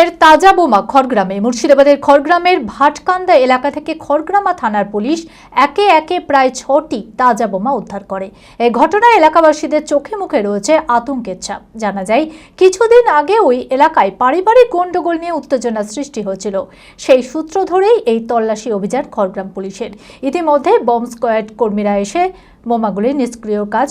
ফের তাজা বোমা খড়গ্রামে। মুর্শিদাবাদের খড়গ্রামের ভাটকান্দা এলাকা থেকে খড়গ্রামা থানার পুলিশ একে একে প্রায় ছটি তাজা বোমা উদ্ধার করে। এই ঘটনায় এলাকাবাসীদের চোখে মুখে রয়েছে আতঙ্কের ছাপ। জানা যায়, কিছুদিন আগে ওই এলাকায় পারিবারিক গণ্ডগোল নিয়ে উত্তেজনা সৃষ্টি হয়েছিল। সেই সূত্র ধরেই এই তল্লাশি অভিযান খড়গ্রাম পুলিশের। ইতিমধ্যে বম্ব স্কোয়াড কর্মীরা এসে বোমাগুলি নিষ্ক্রিয় কাজ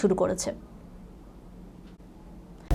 শুরু করেছে।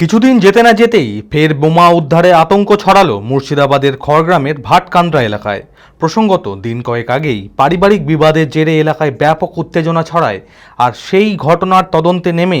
কিছুদিন যেতে না যেতেই ফের বোমা উদ্ধারে আতঙ্ক ছড়ালো মুর্শিদাবাদের খড়গ্রামের ভাটকান্দ্রা এলাকায়। প্রসঙ্গত, দিন কয়েক আগেই পারিবারিক বিবাদের জেরে এলাকায় ব্যাপক উত্তেজনা ছড়ায় আর সেই ঘটনার তদন্তে নেমে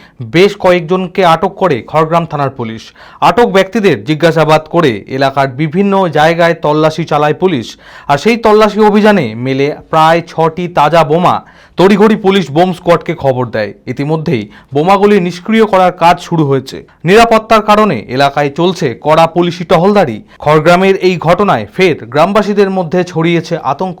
বেশ কয়েকজনকে আটক করে খড়গ্রাম থানার পুলিশ। আটক ব্যক্তিদের জিজ্ঞাসাবাদ করে এলাকার বিভিন্ন জায়গায় তল্লাশি চালায় পুলিশ আর সেই তল্লাশি অভিযানে মেলে প্রায় ছটি তাজা বোমা। তড়িঘড়ি পুলিশ বোম স্কোয়াডকে খবর দেয়। ইতিমধ্যেই বোমাগুলি নিষ্ক্রিয় করার কাজ শুরু হয়েছে। নিরাপত্তার কারণে এলাকায় চলছে কড়া পুলিশি টহলদারি। খড়গ্রামের এই ঘটনায় ফের গ্রামবাসীদের মধ্যে ছড়িয়েছে আতঙ্ক।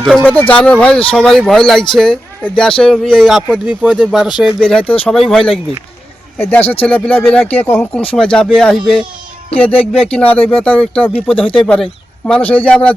আতঙ্ক তো জানো ভাই ভয় লাগছে। দেশে এই আপদ বিপদে মানুষে বের হইতে সবাই ভয় লাগবে। এই দেশের ছেলেপিলা বের কে কখন কোন সময় যাবে আসবে কে দেখবে, কি না দেখবে, তার একটা বিপদ হইতেই পারে। মানুষ এই যে আমরা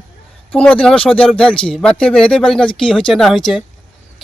পনেরো দিন হলো সৌদি আরব ঢালছি, বাড়িতে বের হতেই পারি না কী হয়েছে না হয়েছে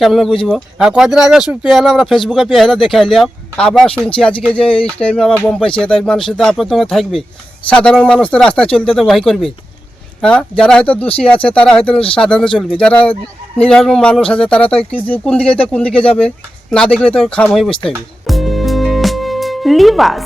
কেমন বুঝব? আর কদিন আগে পেয়ে হলো আমরা ফেসবুকে পেয়ে হলো দেখে এলাম। আবার শুনছি আজকে যে এই টাইমে আবার বোম পাইছে, তাই মানুষের তো আপদ থাকবে। সাধারণ মানুষ তো রাস্তায় চলতে তো ভয় করবে। হ্যাঁ? যারা হয়তো দোষী আছে, তারা হয়তো সাধারণ চলবে। যারা নিরীহ মানুষ আছে, তারা তো কোন দিকে তো কোন দিকে যাবে? না দেখলে তো খাম হয়ে বসতে হবে লিভাস।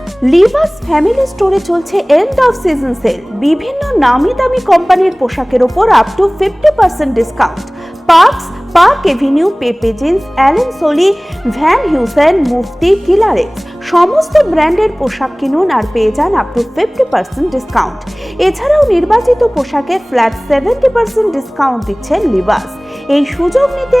লিভাস ফ্যামিলি স্টোরে চলছে এন্ড অফ সিজন সেল বিভিন্ন নামি দামি কোম্পানির পোশাকের ওপর up to fifty percent discount Parx Park Avenue, Pepe Jeans, Allen Solly, Van Heusen Mufti কিলারেক্স সমস্ত ব্র্যান্ডের পোশাক কিনুন আর পেয়ে যান up to fifty percent discount এছাড়াও নির্বাচিত পোশাকে ফ্ল্যাট সেভেন্টি পার্সেন্ট ডিসকাউন্ট দিচ্ছেন লিবাস। এই সুযোগ নিতে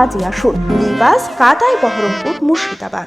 আজই আসুন। লিবাস কাতায় বহরমপুর, মুর্শিদাবাদ।